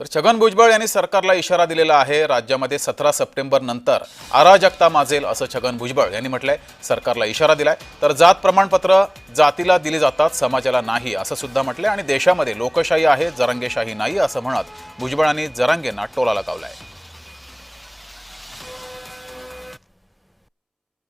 तर छगन भुजबळ यांनी सरकारला इशारा दिलेला आहे. राज्यामध्ये सतरा सप्टेंबर नंतर अराजकता माजेल असं छगन भुजबळ यांनी म्हटलंय. सरकारला इशारा दिलाय. तर जात प्रमाणपत्र जातीला दिली जातात समाजाला नाही असं सुद्धा म्हटलंय. आणि देशामध्ये लोकशाही आहे जरंगेशाही नाही असं म्हणत भुजबळांनी जरांगेंना टोला लगावलाय.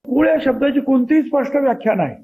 मूळ या शब्दाची कोणतीही स्पष्ट व्याख्या नाही.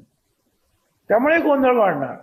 त्यामुळे गोंधळ वाढणार.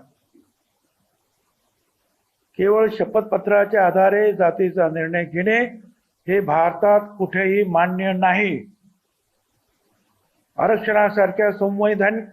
केवळ शपथपत्राच्या आधारे जातीचा निर्णय घेणे हे भारतात कुठेही मान्य नाही. आरक्षणासारख्या संवैधानिक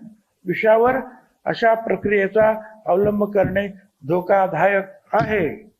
विषयावर अशा प्रक्रियेचा अवलंब करणे धोकादायक आहे.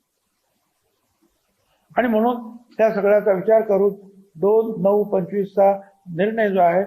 आणि म्हणून त्या सगळ्याचा विचार करून दोन नऊ पंचवीसचा निर्णय जो आहे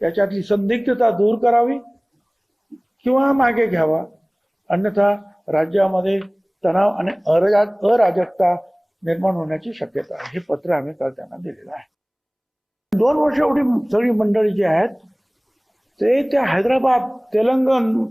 त्याच्यातली संदिग्धता दूर करावी किंवा मागे घ्यावा. अन्यथा राज्यामध्ये तणाव आणि अराज अराजकता निर्माण होण्याची शक्यता आहे. हे पत्र आम्ही काल त्यांना दिलेलं आहे. दोन वर्ष एवढी सगळी मंडळी जी आहेत ते त्या हैदराबाद तेलंगण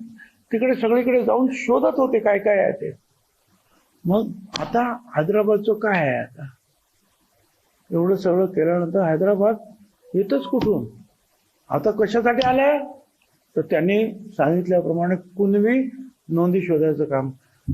तिकडे सगळीकडे जाऊन शोधत होते काय काय आहे ते. मग आता हैदराबादचं काय आहे आता? एवढं सगळं केल्यानंतर हैदराबाद येतच कुठून? आता कशासाठी आलंय? तर त्यांनी सांगितल्याप्रमाणे कुणबी नोंदी शोधायचं काम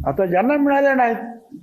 आता ज्यांना मिळाल्या नाहीत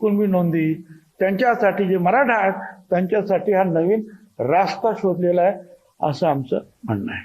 कुणबी नोंदी त्यांच्यासाठी जे मराठा आहेत त्यांच्यासाठी हा नवीन रास्ता शोधलेला आहे असं आमचं म्हणणं आहे.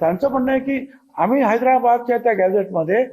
त्यांचं म्हणणं आहे की आम्ही हैदराबादच्या त्या गॅझेटमध्ये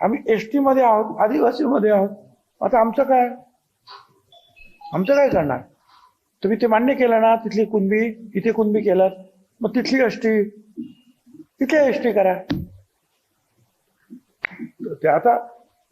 आम्ही एस टी मध्ये आहोत आदिवासीमध्ये आहोत. आता आमचं काय? आमचं काय करणार? तुम्ही ते मान्य केलं ना तिथली कुणबी इथे कुणबी केलं मग तिथली एस टी तिथे एस टी करा. ते आता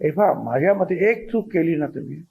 हे पहा माझ्या मते एक चूक केली ना तुम्ही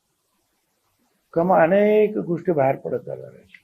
कमा अनेक गोष्टी बाहेर पडत जाणार आहेत.